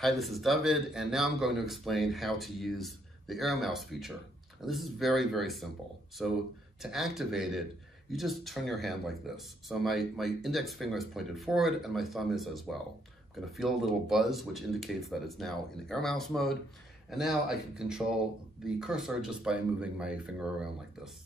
Hi, this is David, and now I'm going to explain how to use the AirMouse feature. And this is very, very simple. So to activate it, you just turn your hand like this. So my, my index finger is pointed forward and my thumb is as well. I'm gonna feel a little buzz, which indicates that it's now in AirMouse mode. And now I can control the cursor just by moving my finger around like this.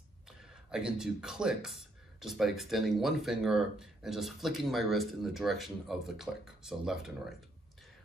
I can do clicks just by extending one finger and just flicking my wrist in the direction of the click, so left and right.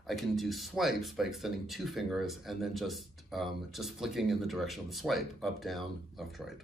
I can do swipes by extending two fingers and then just, um, just flicking in the direction of the swipe, up, down, left, right.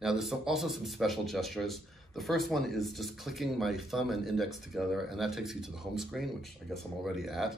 Now there's also some special gestures. The first one is just clicking my thumb and index together and that takes you to the home screen, which I guess I'm already at.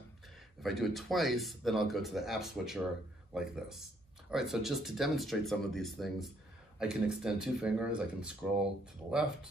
If I do it twice, then I'll go to the app switcher like this. All right, so just to demonstrate some of these things, I can extend two fingers, I can scroll to the left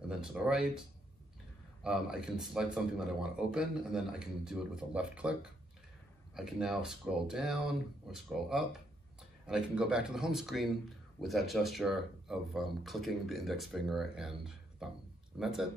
and then to the right, um, I can select something that I want to open and then I can do it with a left click. I can now scroll down or scroll up and I can go back to the home screen with that gesture of um, clicking the index finger and thumb. And that's it.